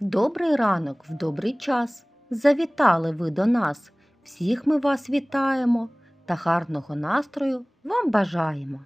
Добрий ранок, в добрий час. Завітали ви до нас. Всіх ми вас вітаємо та гарного настрою вам бажаємо.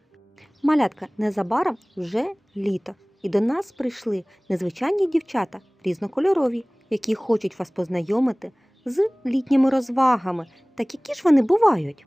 Малятка, незабаром вже літо, і до нас прийшли незвичайні дівчата, різнокольорові, які хочуть вас познайомити з літніми розвагами. Так які ж вони бувають?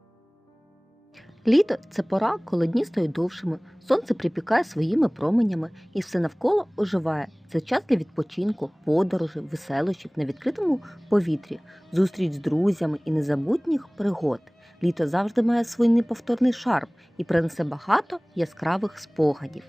Літо це пора, коли дні стають довшими, сонце припікає своїми променями і все навколо оживає. Це час для відпочинку, подорожей, веселощів на відкритому повітрі, зустріч з друзями і незабутніх пригод. Літо завжди має свій неповторний шарм і принесе багато яскравих спогадів.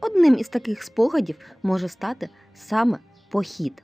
Одним із таких спогадів може стати саме похід.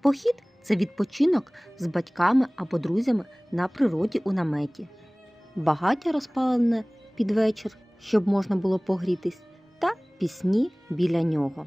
Похід це відпочинок з батьками або друзями на природі у наметі багаття розпалене під вечір, щоб можна було погрітись, та пісні біля нього.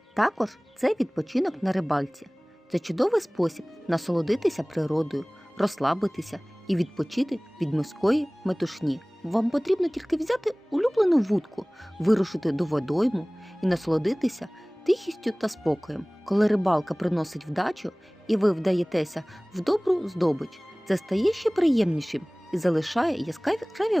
Також це відпочинок на рибальці. Це чудовий спосіб насолодитися природою, розслабитися і відпочити від морської метушні. Вам потрібно тільки взяти улюблену вудку, вирушити до водойму і насолодитися тихістю та спокоєм. Коли рибалка приносить вдачу і ви вдаєтеся в добру здобич, це стає ще приємнішим і залишає яскраві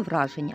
враження.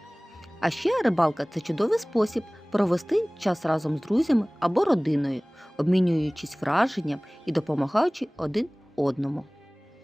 А ще рибалка це чудовий спосіб провести час разом з друзями або родиною, обмінюючись враженням і допомагаючи один одному.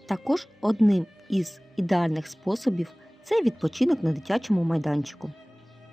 Також одним із ідеальних способів це відпочинок на дитячому майданчику.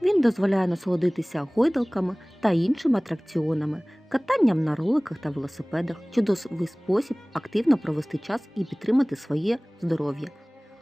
Він дозволяє насолодитися гойдалками та іншими атракціонами, катанням на роликах та велосипедах, чудовий спосіб активно провести час і підтримати своє здоров'я.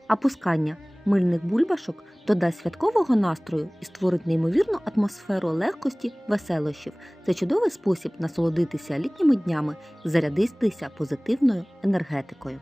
А пускання мильних бульбашок додасть святкового настрою і створить неймовірну атмосферу легкості, веселощів. Це чудовий спосіб насолодитися літніми днями і зарядитися позитивною енергетикою.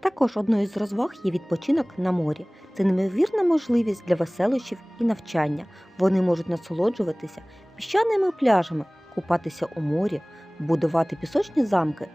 Також одною з розваг є відпочинок на морі. Це неймовірна можливість для веселощів і навчання. Вони можуть насолоджуватися піщаними пляжами, купатися у морі, будувати пісочні замки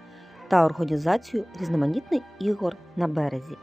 та організацію різноманітних ігор на березі.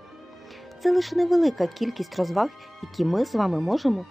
Це лише невелика кількість розваг, які ми з вами можемо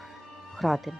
грати.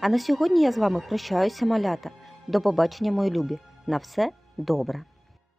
А на сьогодні я з вами прощаюся, малята. До побачення, мої любі. На все добре!